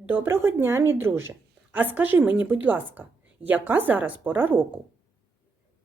Доброго дня, мій друже. А скажи мені, будь ласка, яка зараз пора року?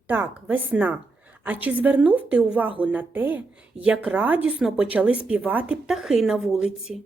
Так, весна. А чи звернув ти увагу на те, як радісно почали співати птахи на вулиці?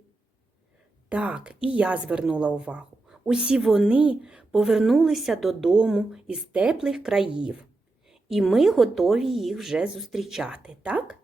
Так, і я звернула увагу. Усі вони повернулися додому із теплих країв. І ми готові їх вже зустрічати, так?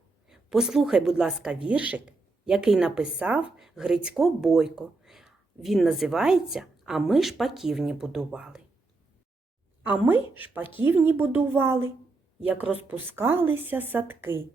Послухай, будь ласка, віршик, який написав Грицько Бойко. Він називається А ми шпаківні будували. А ми шпаківні будували, як розпускалися садки.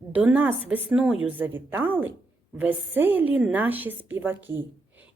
До нас весною завітали веселі наші співаки.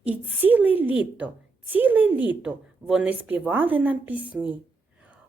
І ціле літо, ціле літо вони співали нам пісні.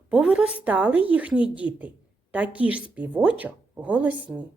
Повиростали їхні діти, такі ж співочок голосні.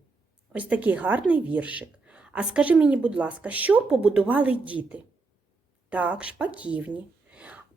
Ось такий гарний віршик. А скажи мені, будь ласка, що побудували діти? Так, шпаківні.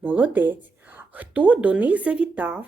Молодець. Хто до них завітав?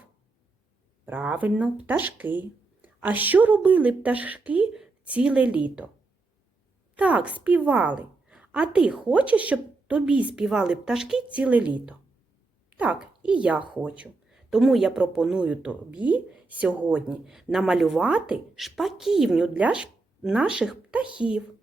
Правильно, пташки. А що робили пташки ціле літо? Так, співали. А ти хочеш, щоб тобі співали пташки ціле літо? Так, і я хочу. Тому я пропоную тобі сьогодні намалювати шпаківню для наших птахів.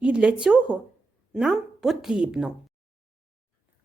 І для цього нам потрібно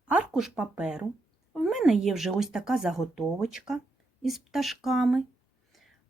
аркуш паперу. В мене є вже ось така заготовочка із пташками.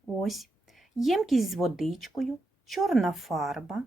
Ось. Ємкість з водичкою, чорна фарба,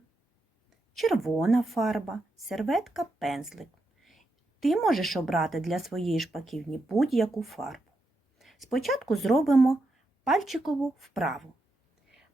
червона фарба, серветка, пензлик. Ти можеш обрати для своєї шпаківні будь-яку фарбу. Спочатку зробимо пальчикову вправу.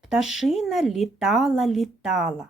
Пташина літала, літала,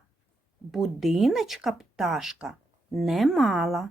будиночка пташка не мала.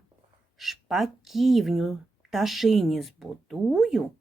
Шпаківню пташині збудую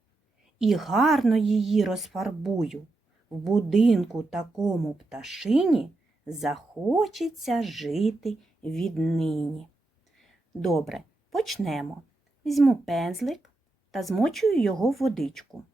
і гарно її розфарбую. В будинку такому пташині захочеться жити віднині. Добре, почнемо. Візьму пензлик та змочую його в водичку.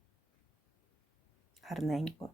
Гарненько.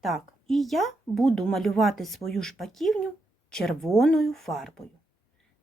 Так, і я буду малювати свою шпаківню червоною фарбою.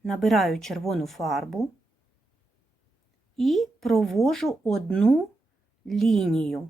Набираю червону фарбу і провожу одну лінію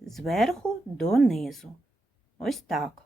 зверху донизу. Ось так.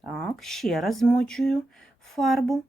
Так, ще раз змочую фарбу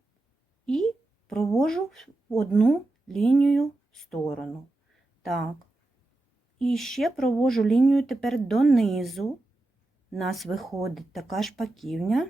і провожу одну лінію в сторону. Так. І ще провожу лінію тепер донизу. У нас виходить така шпаківня.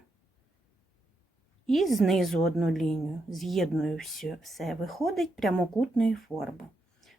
І знизу одну лінію. З'єдную все, все. Виходить прямокутної форми.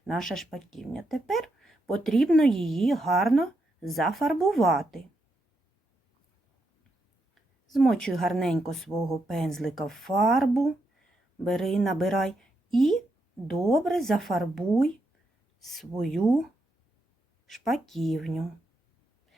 Наша шпаківня. Тепер потрібно її гарно зафарбувати. Змочуй гарненько свого пензлика в фарбу, бери, набирай і добре зафарбуй свою шпаківню.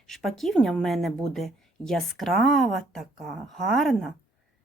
Шпаківня в мене буде яскрава така, гарна,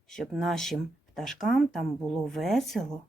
щоб нашим пташкам там було весело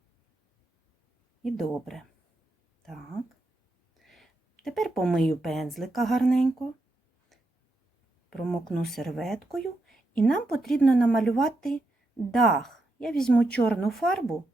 і добре. Так. Тепер помию пензлика гарненько, промокну серветкою, і нам потрібно намалювати дах. Я візьму чорну фарбу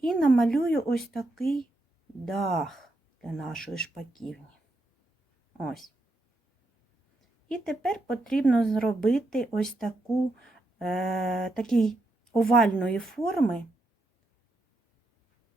і намалюю ось такий дах для нашої шпаківні. Ось. І тепер потрібно зробити ось таку, е, такий овальної форми,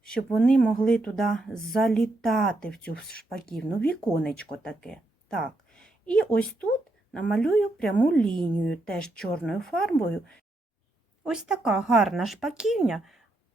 щоб вони могли туди залітати в цю шпаківну, віконечко таке. Так. І ось тут намалюю пряму лінію, теж чорною фарбою. Ось така гарна шпаківня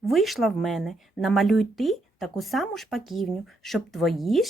вийшла в мене. Намалюй ти таку саму шпаківню, щоб твої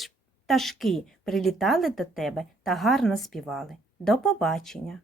пташки прилітали до тебе та гарно співали. До побачення!